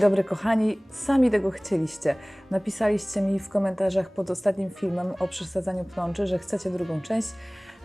Dobry, kochani. Sami tego chcieliście. Napisaliście mi w komentarzach pod ostatnim filmem o przesadzaniu pnączy, że chcecie drugą część.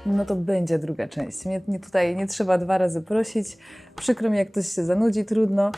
No to będzie druga część. Mnie tutaj nie trzeba dwa razy prosić. Przykro mi, jak ktoś się zanudzi, trudno.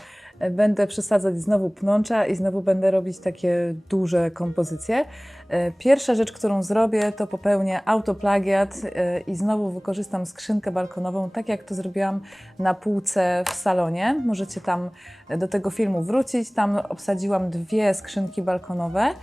Będę przesadzać znowu pnącza i znowu będę robić takie duże kompozycje. E, Pierwsza rzecz, którą zrobię, to popełnię autoplagiat e, i znowu wykorzystam skrzynkę balkonową, tak jak to zrobiłam na półce w salonie. Możecie tam do tego filmu wrócić. Tam obsadziłam dwie skrzynki balkonowe.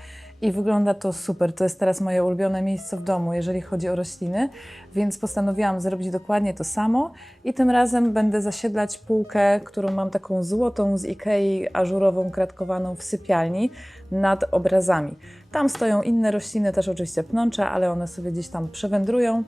I wygląda to super. To jest teraz moje ulubione miejsce w domu, jeżeli chodzi o rośliny, więc postanowiłam zrobić dokładnie to samo. I tym razem będę zasiedlać półkę, którą mam taką złotą z Ikei, ażurową, kratkowaną w sypialni nad obrazami. Tam stoją inne rośliny, też oczywiście pnącza, ale one sobie gdzieś tam przewędrują.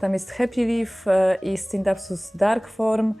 Tam jest Happy Leaf e, i Stindapsus Dark Form.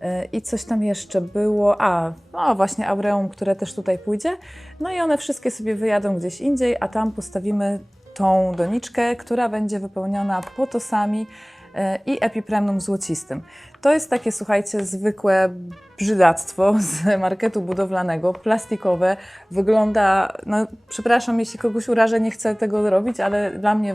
E, I coś tam jeszcze było. A, no właśnie Aureum, które też tutaj pójdzie. No i one wszystkie sobie wyjadą gdzieś indziej, a tam postawimy tą doniczkę, która będzie wypełniona potosami e, i epipremnum złocistym. To jest takie, słuchajcie, zwykłe brzydactwo z marketu budowlanego, plastikowe. Wygląda, no przepraszam, jeśli kogoś urażę, nie chcę tego robić, ale dla mnie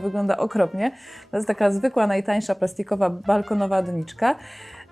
wygląda okropnie. To jest taka zwykła, najtańsza plastikowa balkonowa doniczka.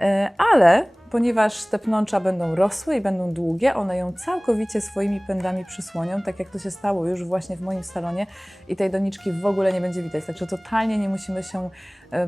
E, Ale ponieważ te pnącza będą rosły i będą długie, one ją całkowicie swoimi pędami przysłonią, tak jak to się stało już właśnie w moim salonie i tej doniczki w ogóle nie będzie widać. Także totalnie nie musimy się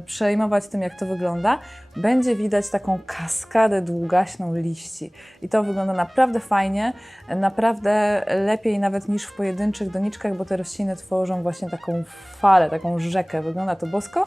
przejmować tym, jak to wygląda. Będzie widać taką kaskadę długaśną liści i to wygląda naprawdę fajnie, naprawdę lepiej nawet niż w pojedynczych doniczkach, bo te rośliny tworzą właśnie taką falę, taką rzekę. Wygląda to bosko.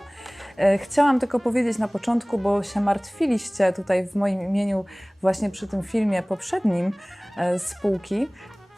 E, Chciałam tylko powiedzieć na początku, bo się martwiliście tutaj w moim imieniu właśnie przy tym filmie poprzednim e, z półki.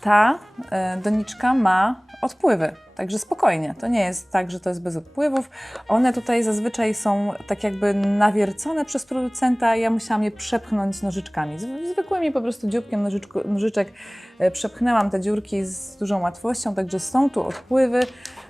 Ta e, doniczka ma odpływy, także spokojnie. To nie jest tak, że to jest bez odpływów. One tutaj zazwyczaj są tak jakby nawiercone przez producenta. Ja musiałam je przepchnąć nożyczkami. Zwykłymi po prostu dzióbkiem nożyczku, nożyczek e, przepchnęłam te dziurki z dużą łatwością, także są tu odpływy.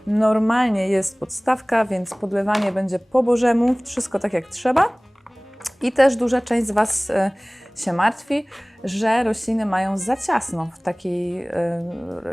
Normalnie jest podstawka, więc podlewanie będzie po bożemu, wszystko tak jak trzeba. I też duża część z Was e, się martwi, że rośliny mają za ciasno w takiej, e,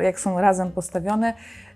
jak są razem postawione.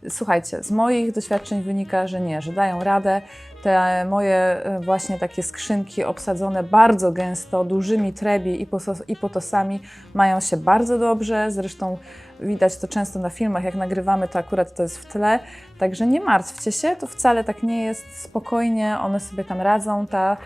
Słuchajcie, z moich doświadczeń wynika, że nie, że dają radę. Te moje e, właśnie takie skrzynki obsadzone bardzo gęsto, dużymi trebi i, potosami mają się bardzo dobrze. Zresztą widać to często na filmach, jak nagrywamy, to akurat to jest w tle. Także nie martwcie się, to wcale tak nie jest. Spokojnie, one sobie tam radzą. Ta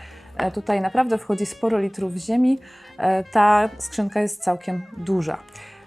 Tutaj naprawdę wchodzi sporo litrów ziemi. E, Ta skrzynka jest całkiem duża.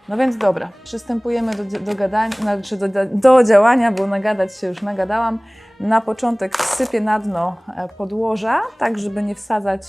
No więc dobra, przystępujemy do, do, gadania, znaczy do, do działania, bo nagadać się już nagadałam. Na początek wsypię na dno e, podłoża, tak żeby nie wsadzać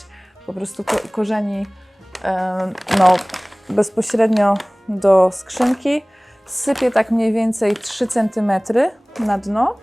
po prostu ko korzeni e, no, bezpośrednio do skrzynki. Sypię tak mniej więcej 3 cm na dno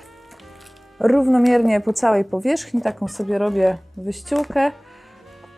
równomiernie po całej powierzchni. Taką sobie robię wyściółkę.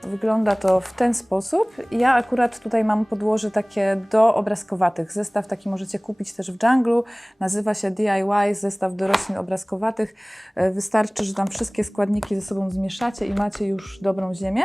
Wygląda to w ten sposób. Ja akurat tutaj mam podłoże takie do obrazkowatych. Zestaw taki możecie kupić też w Junglu. Nazywa się DIY, zestaw do roślin obrazkowatych. E, Wystarczy, że tam wszystkie składniki ze sobą zmieszacie i macie już dobrą ziemię.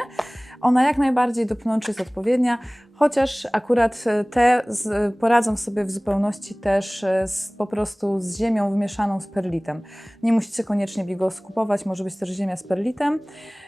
Ona jak najbardziej do pnączy jest odpowiednia, chociaż akurat e, te z, poradzą sobie w zupełności też e, z, po prostu z ziemią wymieszaną z perlitem. Nie musicie koniecznie bigos kupować, może być też ziemia z perlitem,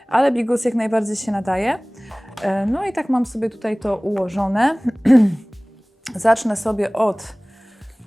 ale bigos jak najbardziej się nadaje. E, No i tak mam sobie tutaj to ułożone. Zacznę sobie od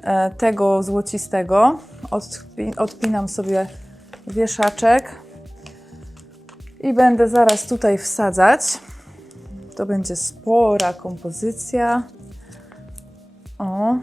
e, tego złocistego. Odpi- Odpinam sobie wieszaczek i będę zaraz tutaj wsadzać. To będzie spora kompozycja. O.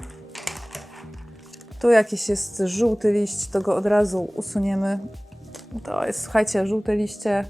Tu jakiś jest żółty liść, to go od razu usuniemy. To jest, słuchajcie, żółte liście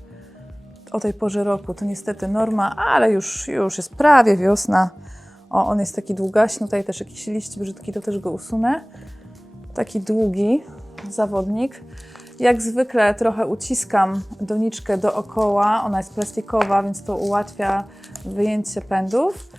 o tej porze roku to niestety norma, ale już, już jest prawie wiosna. O, on jest taki długaśny, tutaj też jakiś liść brzydki, to też go usunę. Taki długi zawodnik. Jak zwykle trochę uciskam doniczkę dookoła, ona jest plastikowa, więc to ułatwia wyjęcie pędów.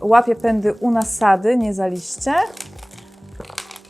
Łapię pędy u nasady, nie za liście.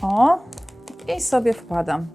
O, i sobie wkładam.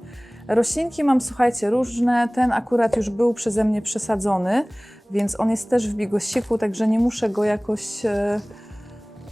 Roślinki mam, słuchajcie, różne. Ten akurat już był przeze mnie przesadzony, więc on jest też w bigosiku, także nie muszę go jakoś e,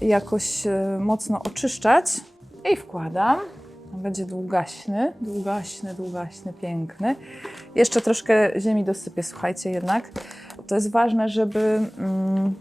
jakoś e, mocno oczyszczać. I wkładam. Będzie długaśny, długaśny, długaśny, piękny. Jeszcze troszkę ziemi dosypię, słuchajcie jednak. To jest ważne, żeby, mm,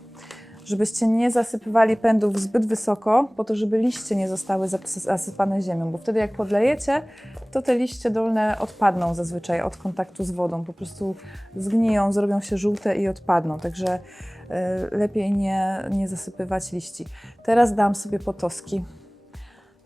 żebyście nie zasypywali pędów zbyt wysoko, po to, żeby liście nie zostały zasypane ziemią, bo wtedy jak podlejecie, to te liście dolne odpadną zazwyczaj od kontaktu z wodą. Po prostu zgniją, zrobią się żółte i odpadną. Także y, lepiej nie, nie zasypywać liści. Teraz dam sobie potoski.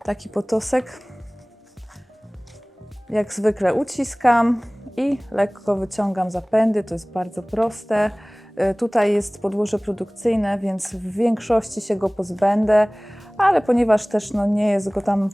Taki potosek jak zwykle uciskam i lekko wyciągam zapędy, to jest bardzo proste. Y, Tutaj jest podłoże produkcyjne, więc w większości się go pozbędę, ale ponieważ też no, nie jest go tam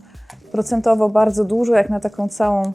procentowo bardzo dużo, jak na taką całą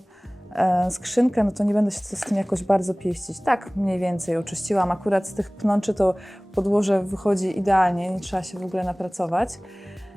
e, skrzynkę, no to nie będę się z tym jakoś bardzo pieścić. Tak mniej więcej oczyściłam. Akurat z tych pnączy to podłoże wychodzi idealnie, nie trzeba się w ogóle napracować.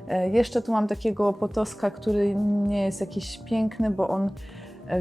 E, Jeszcze tu mam takiego potoska, który nie jest jakiś piękny, bo on e,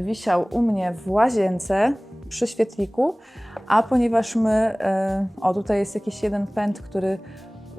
wisiał u mnie w łazience przy świetliku, a ponieważ my, e, o tutaj jest jakiś jeden pęd, który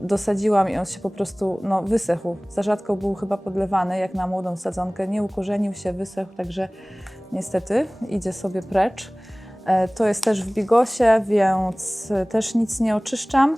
dosadziłam i on się po prostu no, wysechł. Za rzadko był chyba podlewany, jak na młodą sadzonkę, nie ukorzenił się, wysechł, także niestety idzie sobie precz. E, To jest też w bigosie, więc też nic nie oczyszczam.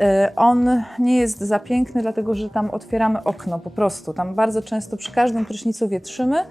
E, On nie jest za piękny, dlatego że tam otwieramy okno po prostu. Tam bardzo często przy każdym prysznicu wietrzymy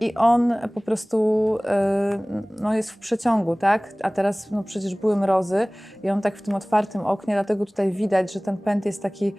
i on po prostu e, no jest w przeciągu, tak? A teraz no przecież były mrozy i on tak w tym otwartym oknie, dlatego tutaj widać, że ten pęd jest taki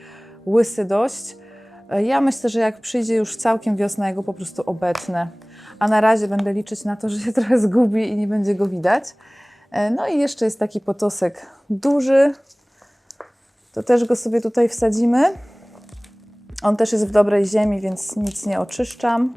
łysy dość. E, Ja myślę, że jak przyjdzie już całkiem wiosna, ja go po prostu obetnę. A na razie będę liczyć na to, że się trochę zgubi i nie będzie go widać. E, No i jeszcze jest taki potosek duży, to też go sobie tutaj wsadzimy. On też jest w dobrej ziemi, więc nic nie oczyszczam,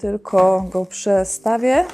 tylko go przestawię.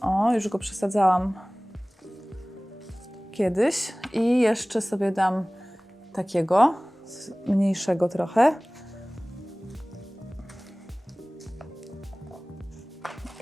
O, już go przesadzałam kiedyś. I jeszcze sobie dam takiego, mniejszego trochę.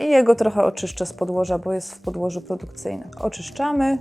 I jego trochę oczyszczę z podłoża, bo jest w podłożu produkcyjnym. Oczyszczamy,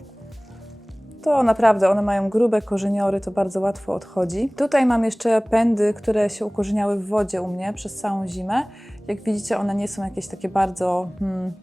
to naprawdę one mają grube korzeniory, to bardzo łatwo odchodzi. Tutaj mam jeszcze pędy, które się ukorzeniały w wodzie u mnie przez całą zimę. Jak widzicie, one nie są jakieś takie bardzo hmm,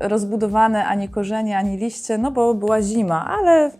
rozbudowane, ani korzenie, ani liście, no bo była zima, ale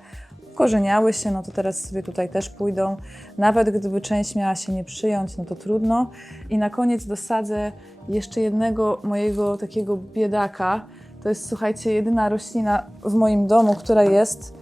korzeniały się, no to teraz sobie tutaj też pójdą. Nawet gdyby część miała się nie przyjąć, no to trudno. I na koniec dosadzę jeszcze jednego mojego takiego biedaka. To jest, słuchajcie, jedyna roślina w moim domu, która jest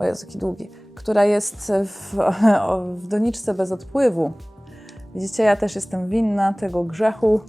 o taki długi, która jest w, w doniczce bez odpływu. Widzicie, ja też jestem winna tego grzechu.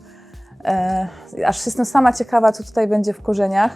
E, aż jestem sama ciekawa, co tutaj będzie w korzeniach,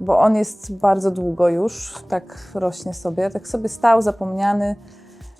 bo on jest bardzo długo już, tak rośnie sobie. Tak sobie stał zapomniany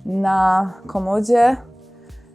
na komodzie.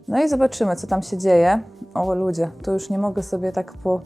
No i zobaczymy, co tam się dzieje. O ludzie, to już nie mogę sobie tak po...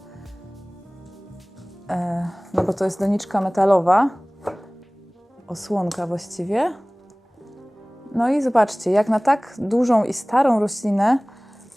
E, no bo to jest doniczka metalowa, osłonka właściwie. No i zobaczcie, jak na tak dużą i starą roślinę,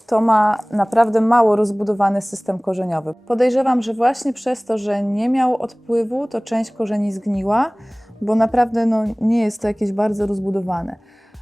to ma naprawdę mało rozbudowany system korzeniowy. Podejrzewam, że właśnie przez to, że nie miał odpływu, to część korzeni zgniła, bo naprawdę no, nie jest to jakieś bardzo rozbudowane.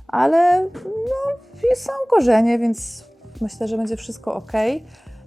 Ale no, są korzenie, więc myślę, że będzie wszystko ok.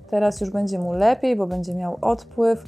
Teraz już będzie mu lepiej, bo będzie miał odpływ.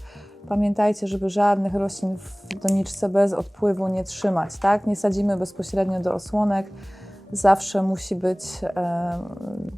Pamiętajcie, żeby żadnych roślin w doniczce bez odpływu nie trzymać, tak? Nie sadzimy bezpośrednio do osłonek, zawsze musi być e,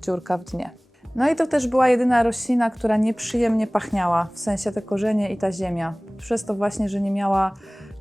dziurka w dnie. No i to też była jedyna roślina, która nieprzyjemnie pachniała, w sensie te korzenie i ta ziemia. Przez to właśnie, że nie miała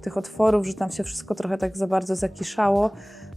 tych otworów, że tam się wszystko trochę tak za bardzo zakiszało,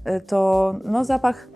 y, to no, zapach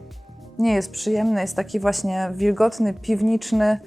nie jest przyjemny, jest taki właśnie wilgotny, piwniczny,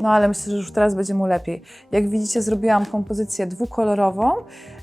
no ale myślę, że już teraz będzie mu lepiej. Jak widzicie, zrobiłam kompozycję dwukolorową.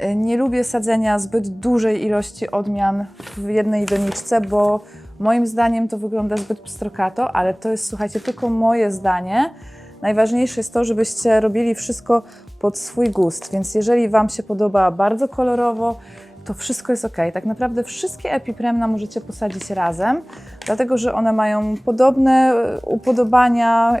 Y, Nie lubię sadzenia zbyt dużej ilości odmian w jednej doniczce, bo moim zdaniem to wygląda zbyt pstrokato, ale to jest, słuchajcie, tylko moje zdanie. Najważniejsze jest to, żebyście robili wszystko pod swój gust, więc jeżeli Wam się podoba bardzo kolorowo, to wszystko jest ok. Tak naprawdę wszystkie epipremna możecie posadzić razem, dlatego że one mają podobne e, upodobania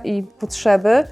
i potrzeby.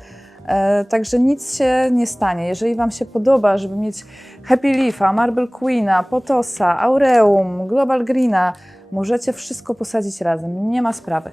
E, Także nic się nie stanie. Jeżeli Wam się podoba, żeby mieć Happy Leafa, Marble Queena, Potosa, Aureum, Global Greena, możecie wszystko posadzić razem, nie ma sprawy.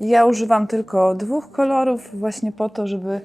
Ja używam tylko dwóch kolorów, właśnie po to, żeby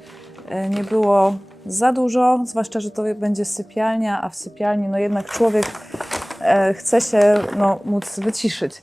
e, nie było za dużo, zwłaszcza, że to będzie sypialnia, a w sypialni no jednak człowiek e, chce się no, móc wyciszyć.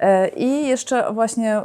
E, I jeszcze właśnie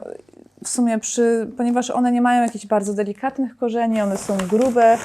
w sumie, przy, ponieważ one nie mają jakichś bardzo delikatnych korzeni, one są grube,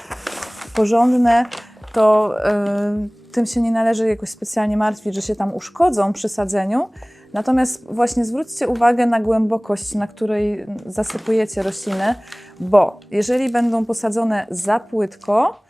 porządne, to y, tym się nie należy jakoś specjalnie martwić, że się tam uszkodzą przy sadzeniu. Natomiast właśnie zwróćcie uwagę na głębokość, na której zasypujecie rośliny, bo jeżeli będą posadzone za płytko,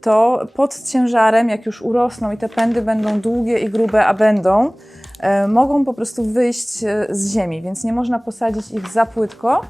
to pod ciężarem, jak już urosną i te pędy będą długie i grube, a będą, e, mogą po prostu wyjść e, z ziemi, więc nie można posadzić ich za płytko.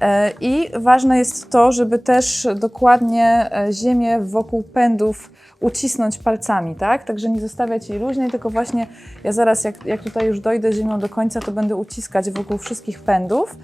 E, I ważne jest to, żeby też dokładnie e, ziemię wokół pędów ucisnąć palcami, tak? Także nie zostawiać jej luźnej, tylko właśnie ja zaraz, jak, jak tutaj już dojdę ziemią do końca, to będę uciskać wokół wszystkich pędów.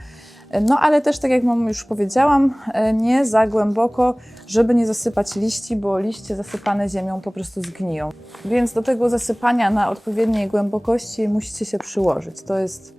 No ale też, tak jak Wam już powiedziałam, e, nie za głęboko, żeby nie zasypać liści, bo liście zasypane ziemią po prostu zgniją. Więc do tego zasypania na odpowiedniej głębokości musicie się przyłożyć. To jest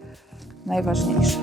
najważniejsze.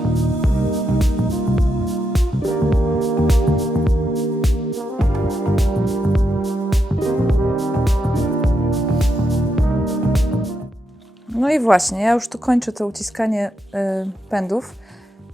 I właśnie, ja już tu kończę to uciskanie y, pędów.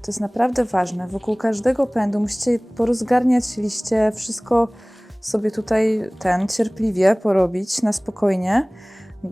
To jest naprawdę ważne. Wokół każdego pędu musicie porozgarniać liście, wszystko sobie tutaj ten cierpliwie porobić na spokojnie.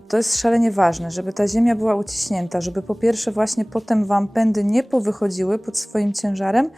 To jest szalenie ważne, żeby ta ziemia była uciśnięta, żeby po pierwsze właśnie potem Wam pędy nie powychodziły pod swoim ciężarem,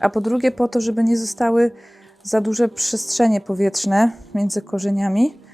a po drugie po to, żeby nie zostały za duże przestrzenie powietrzne między korzeniami,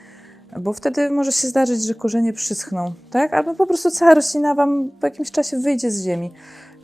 bo wtedy może się zdarzyć, że korzenie przyschną, tak? Albo po prostu cała roślina Wam po jakimś czasie wyjdzie z ziemi.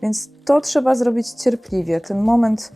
Więc to trzeba zrobić cierpliwie. Ten moment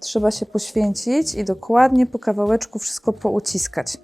trzeba się poświęcić i dokładnie po kawałeczku wszystko pouciskać.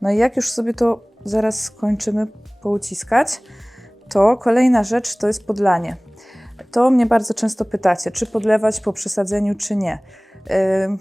No i jak już sobie to zaraz skończymy pouciskać, to kolejna rzecz to jest podlanie. To mnie bardzo często pytacie, czy podlewać po przesadzeniu, czy nie. Yy,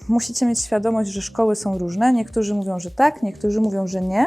musicie mieć świadomość, że szkoły są różne. Niektórzy mówią, że tak, niektórzy mówią, że nie.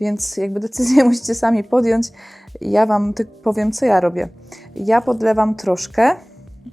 Więc jakby decyzję musicie sami podjąć. Ja Wam powiem, co ja robię. Ja podlewam troszkę.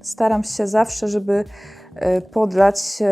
Staram się zawsze, żeby e, podlać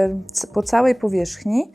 po całej powierzchni,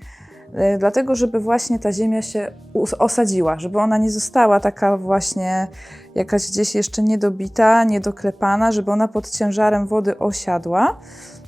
e, dlatego żeby właśnie ta ziemia się osadziła, żeby ona nie została taka właśnie jakaś gdzieś jeszcze niedobita, niedoklepana, żeby ona pod ciężarem wody osiadła.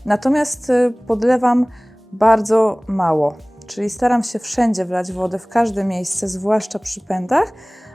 Natomiast e, podlewam bardzo mało, czyli staram się wszędzie wlać wodę, w każde miejsce, zwłaszcza przy pędach,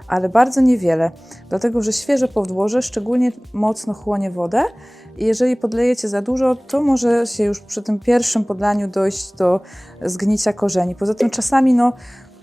ale bardzo niewiele, dlatego że świeże podłoże szczególnie mocno chłonie wodę i jeżeli podlejecie za dużo, to może się już przy tym pierwszym podlaniu dojść do zgnicia korzeni. Poza tym czasami, no,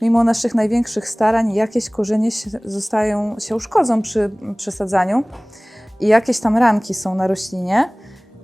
mimo naszych największych starań, jakieś korzenie się, zostają, się uszkodzą przy przesadzaniu i jakieś tam ranki są na roślinie.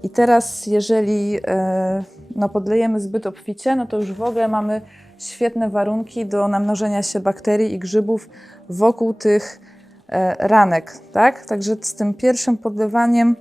I teraz, jeżeli e, no, podlejemy zbyt obficie, no to już w ogóle mamy świetne warunki do namnożenia się bakterii i grzybów wokół tych e, ranek, tak? Także z tym pierwszym podlewaniem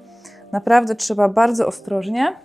naprawdę trzeba bardzo ostrożnie.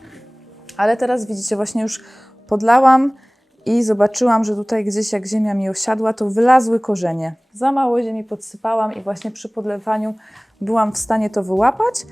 Ale teraz widzicie, właśnie już podlałam i zobaczyłam, że tutaj gdzieś jak ziemia mi osiadła, to wylazły korzenie. Za mało ziemi podsypałam i właśnie przy podlewaniu byłam w stanie to wyłapać.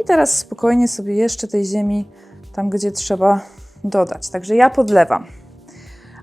I teraz spokojnie sobie jeszcze tej ziemi tam, gdzie trzeba dodać. Także ja podlewam.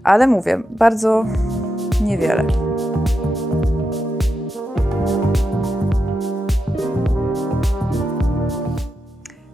Ale mówię, bardzo niewiele.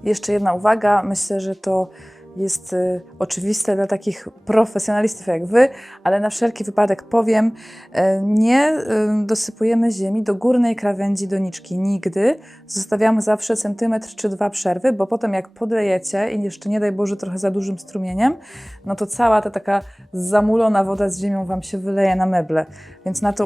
Jeszcze jedna uwaga, myślę, że to jest y, oczywiste dla takich profesjonalistów jak Wy, ale na wszelki wypadek powiem, y, nie y, dosypujemy ziemi do górnej krawędzi doniczki nigdy. Zostawiamy zawsze centymetr czy dwa przerwy, bo potem jak podlejecie i jeszcze nie daj Boże trochę za dużym strumieniem, no to cała ta taka zamulona woda z ziemią Wam się wyleje na meble. Więc na to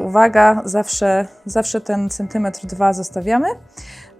uwaga, zawsze, zawsze ten centymetr dwa zostawiamy.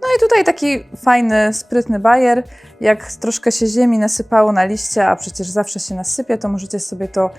No i tutaj taki fajny, sprytny bajer. Jak troszkę się ziemi nasypało na liście, a przecież zawsze się nasypie, to możecie sobie to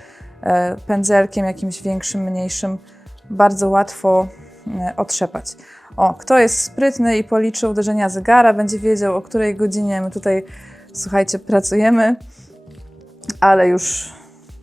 e, pędzelkiem jakimś większym, mniejszym bardzo łatwo e, otrzepać. O, kto jest sprytny i policzy uderzenia zegara, będzie wiedział, o której godzinie my tutaj, słuchajcie, pracujemy. Ale już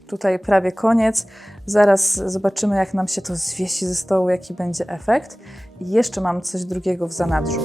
tutaj prawie koniec. Zaraz zobaczymy, jak nam się to zwiesi ze stołu, jaki będzie efekt. Jeszcze mam coś drugiego w zanadrzu.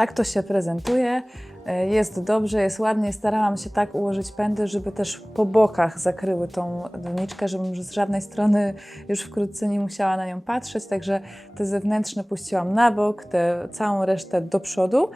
Tak to się prezentuje. E, Jest dobrze, jest ładnie. Starałam się tak ułożyć pędy, żeby też po bokach zakryły tą doniczkę, żebym z żadnej strony już wkrótce nie musiała na nią patrzeć. Także te zewnętrzne puściłam na bok, te całą resztę do przodu.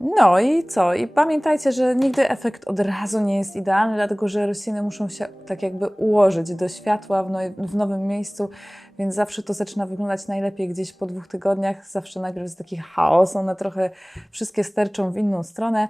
No i co? I pamiętajcie, że nigdy efekt od razu nie jest idealny, dlatego że rośliny muszą się tak jakby ułożyć do światła w, no, nowym miejscu, więc zawsze to zaczyna wyglądać najlepiej gdzieś po dwóch tygodniach. Zawsze najpierw jest taki chaos, one trochę wszystkie sterczą w inną stronę,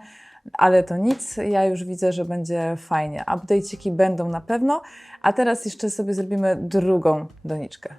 ale to nic. Ja już widzę, że będzie fajnie. Update'iki będą na pewno, a teraz jeszcze sobie zrobimy drugą doniczkę.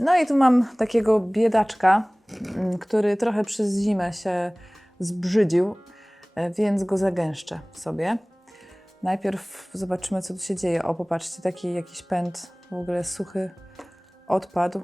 No i tu mam takiego biedaczka, który trochę przez zimę się zbrzydził, e, więc go zagęszczę sobie. Najpierw zobaczymy, co tu się dzieje. O, popatrzcie, taki jakiś pęd w ogóle suchy odpadł.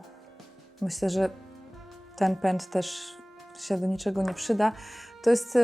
Myślę, że ten pęd też się do niczego nie przyda. To jest,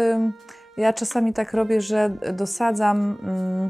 ja czasami tak robię, że dosadzam ym,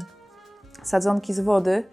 sadzonki z wody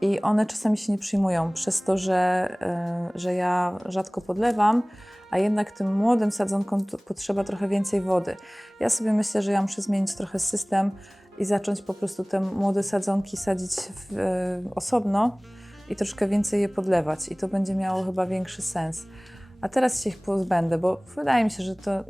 i one czasami się nie przyjmują przez to, że, y, że ja rzadko podlewam, a jednak tym młodym sadzonkom potrzeba trochę więcej wody. Ja sobie myślę, że ja muszę zmienić trochę system i zacząć po prostu te młode sadzonki sadzić w, y, osobno i troszkę więcej je podlewać i to będzie miało chyba większy sens. A teraz się ich pozbędę, bo wydaje mi się, że to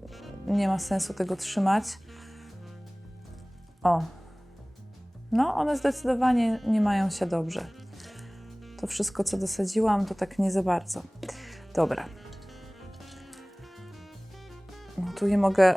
nie ma sensu tego trzymać. O. No, one zdecydowanie nie mają się dobrze. To wszystko, co dosadziłam, to tak nie za bardzo. Dobra. No, tu nie mogę,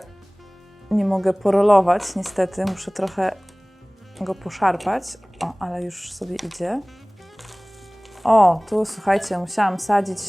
nie mogę porolować, niestety. Muszę trochę go poszarpać. O, ale już sobie idzie. O, tu słuchajcie, musiałam sadzić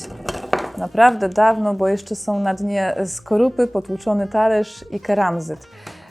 naprawdę dawno, bo jeszcze są na dnie skorupy, potłuczony talerz i keramzyt.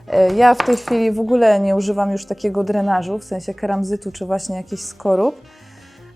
E, Ja w tej chwili w ogóle nie używam już takiego drenażu, w sensie keramzytu czy właśnie jakichś skorup,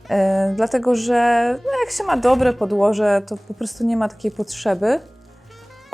e, dlatego że no jak się ma dobre podłoże, to po prostu nie ma takiej potrzeby.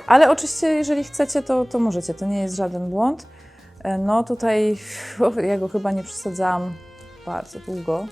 Ale oczywiście, jeżeli chcecie, to, to możecie, to nie jest żaden błąd. E, No tutaj, ja go chyba nie przesadzałam bardzo długo.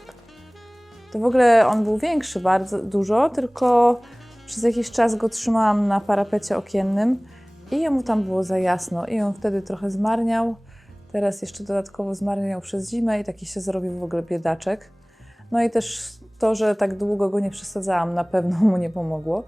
To w ogóle on był większy bardzo dużo, tylko przez jakiś czas go trzymałam na parapecie okiennym i jemu tam było za jasno i on wtedy trochę zmarniał. Teraz jeszcze dodatkowo zmarniał przez zimę i taki się zrobił w ogóle biedaczek. No i też to, że tak długo go nie przesadzałam, na pewno mu nie pomogło.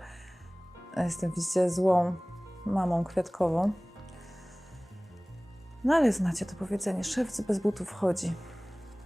Jestem, widzicie, złą mamą kwiatkową. No ale znacie to powiedzenie, szewc bez butów chodzi.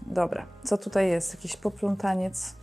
Dobra, co tutaj jest? Jakiś poplątaniec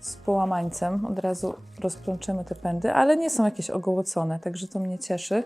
z połamańcem. Od razu rozplączymy te pędy, ale nie są jakieś ogołocone, także to mnie cieszy.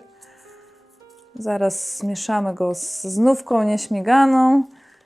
Zaraz zmieszamy go z znówką nieśmiganą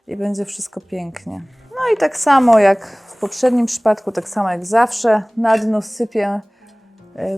i będzie wszystko pięknie. No i tak samo jak w poprzednim przypadku, tak samo jak zawsze, na dno sypię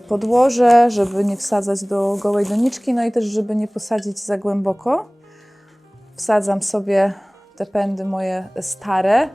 podłoże, żeby nie wsadzać do gołej doniczki, no i też żeby nie posadzić za głęboko. Wsadzam sobie te pędy moje stare.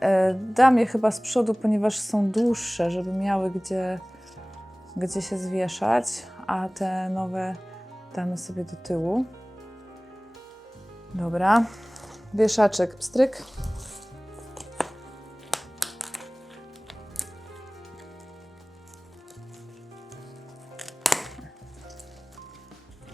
E, Dam je chyba z przodu, ponieważ są dłuższe, żeby miały gdzie, gdzie się zwieszać, a te nowe damy sobie do tyłu. Dobra. Wieszaczek, pstryk.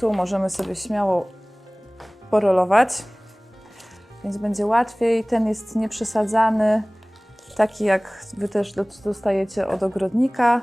Tu możemy sobie śmiało porolować więc będzie łatwiej. Ten jest nieprzesadzany, taki jak Wy też do- dostajecie od ogrodnika,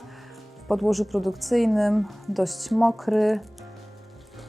w podłożu produkcyjnym, dość mokry,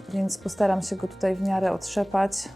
więc postaram się go tutaj w miarę otrzepać.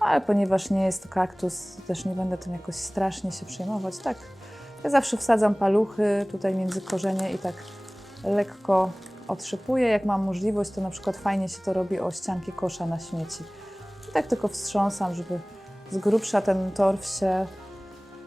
Ale ponieważ nie jest to kaktus, też nie będę tym jakoś strasznie się przejmować. Tak, ja zawsze wsadzam paluchy tutaj między korzenie i tak lekko otrzepuję. Jak mam możliwość, to na przykład fajnie się to robi o ścianki kosza na śmieci. I tak tylko wstrząsam, żeby z grubsza ten torf się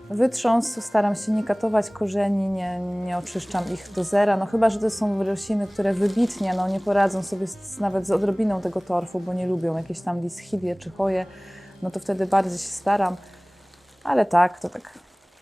wytrząsł. Staram się nie katować korzeni, nie, nie oczyszczam ich do zera. No chyba, że to są rośliny, które wybitnie no, nie poradzą sobie z, nawet z odrobiną tego torfu, bo nie lubią jakieś tam lischidie czy choje, no to wtedy bardziej się staram. Ale tak, to tak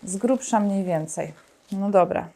z grubsza mniej więcej. No dobra.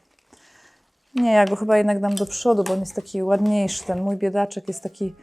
Nie, ja go chyba jednak dam do przodu, bo on jest taki ładniejszy. Ten mój biedaczek jest taki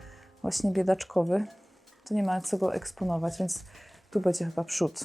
właśnie biedaczkowy. Tu nie ma co go eksponować, więc tu będzie chyba przód.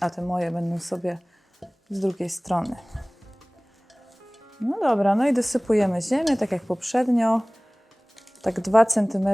A te moje będą sobie z drugiej strony. No dobra, no i dosypujemy ziemię, tak jak poprzednio. tak 2 cm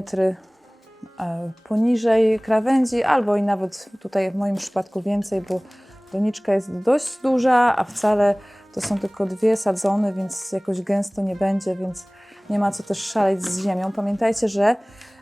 poniżej krawędzi, albo i nawet tutaj w moim przypadku więcej, bo doniczka jest dość duża, a wcale to są tylko dwie sadzone, więc jakoś gęsto nie będzie, więc nie ma co też szaleć z ziemią. Pamiętajcie, że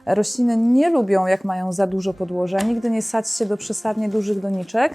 rośliny nie lubią, jak mają za dużo podłoża. Nigdy nie sadźcie do przesadnie dużych doniczek,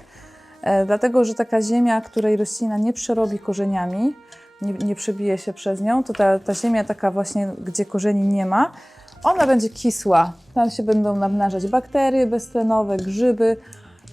e, dlatego że taka ziemia, której roślina nie przerobi korzeniami, nie, nie przebije się przez nią, to ta, ta ziemia taka właśnie, gdzie korzeni nie ma, ona będzie kisła. Tam się będą namnażać bakterie beztlenowe, grzyby,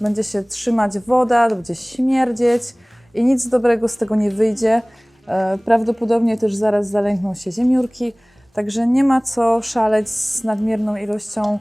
będzie się trzymać woda, będzie śmierdzieć i nic dobrego z tego nie wyjdzie. E, Prawdopodobnie też zaraz zalękną się ziemiórki, także nie ma co szaleć z nadmierną ilością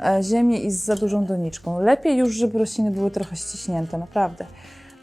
e, ziemi i z za dużą doniczką. Lepiej już, żeby rośliny były trochę ściśnięte, naprawdę.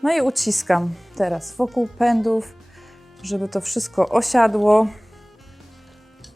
No i uciskam teraz wokół pędów, żeby to wszystko osiadło,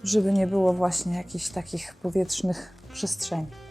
żeby nie było właśnie jakichś takich powietrznych przestrzeni.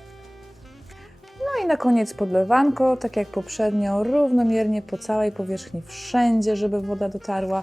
No i na koniec podlewanko, tak jak poprzednio, równomiernie po całej powierzchni, wszędzie, żeby woda dotarła,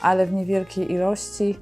ale w niewielkiej ilości.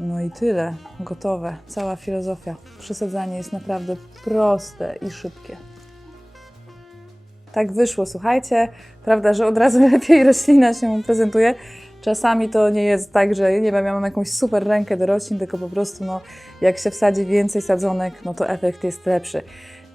No i tyle, gotowe. Cała filozofia. Przesadzanie jest naprawdę proste i szybkie. Tak wyszło, słuchajcie. Prawda, że od razu lepiej roślina się prezentuje. Czasami to nie jest tak, że nie wiem, ja mam jakąś super rękę do roślin, tylko po prostu no, jak się wsadzi więcej sadzonek, no to efekt jest lepszy.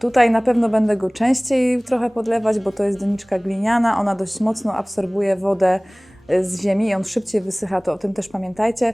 Tutaj na pewno będę go częściej trochę podlewać, bo to jest doniczka gliniana. Ona dość mocno absorbuje wodę y, z ziemi i on szybciej wysycha, to o tym też pamiętajcie.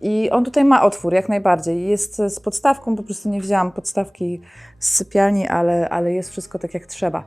I on tutaj ma otwór, jak najbardziej. Jest z podstawką, po prostu nie wzięłam podstawki z sypialni, ale, ale jest wszystko tak jak trzeba.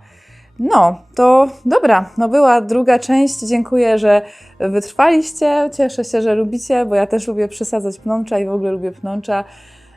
No, to dobra, no była druga część. Dziękuję, że wytrwaliście. Cieszę się, że lubicie, bo ja też lubię przysadzać pnącza i w ogóle lubię pnącza.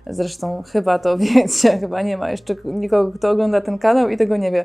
Zresztą chyba to wiecie, chyba nie ma jeszcze nikogo, kto ogląda ten kanał i tego nie wie.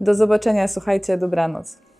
Do zobaczenia, słuchajcie, dobranoc.